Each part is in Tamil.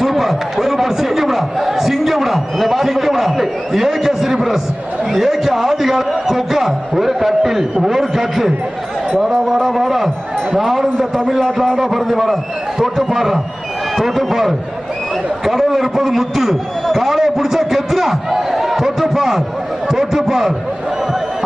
சூப்பர். சூப்பர் சிங்கம்டா சிங்கம்டா இந்த மாதிரி சிங்கம்டா. ஏகே ஸ்ரீபிரஸ் ஏகே ஆதிகால கொக்கா. ஒரு கட்டில். ஒரு கட்டு வாடா வாடா வாடா. நானும் இந்த தமிழ்நாட்டில் ஆடா பிறந்து வாடா. தொட்டு பாடுறா. தொட்டு பாரு கடவுள் இருப்பது முத்து. காலையை பிடிச்சா கெத்துறா. தொட்டு பார் தொட்டு பார்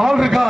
ஆள் இருக்கா?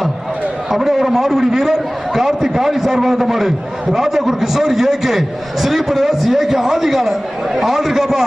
அப்படியே ஒரு மாடுபிடி வீரர் கார்த்திக் காளி சார்பாக மாடு ராஜாகுரு கிஷோர் ஏகே. ஸ்ரீபிரதாஸ் ஏகே ஆதிகால ஆள் இருக்காப்பா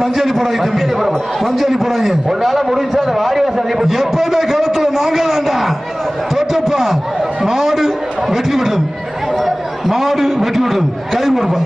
மஞ்சள். போடாங்க மஞ்சளி போடாங்க எப்பவுமே களத்துல நாங்க தான்டா தொட்டப்பா மாடு வெற்றி விடுறது மாடு வெற்றி விடுறது கை கொடுப்பா.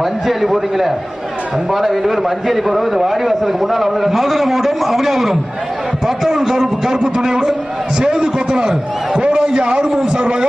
மஞ்சள் போறீங்களே அன்பான வேண்டுகோள் மஞ்சள் போறோம் இந்த வாடி வாசலுக்கு முன்னால் மதுரை மாவட்டம் அவனியாபுரம். கருப்பு துணையுடன் சேது கொத்தனார். கோடாங்கி ஆறுமுகம் சார்பாக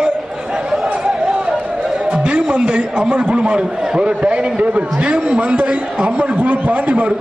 மந்தை அம்மன் குழு மாடு ஒரு டைனிங் டேபிள். டி மந்தை அம்மன் குழு பாண்டி மாடு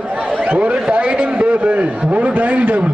ஒரு டைனிங் டேபிள். ஒரு டைனிங் டேபிள்.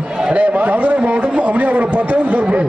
மதுரை மாவட்டம் அவனியாபுரம் பட்டவன் கருப்பு.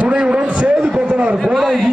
துணையுடன் சேது கொத்தனார். கோடாங்கி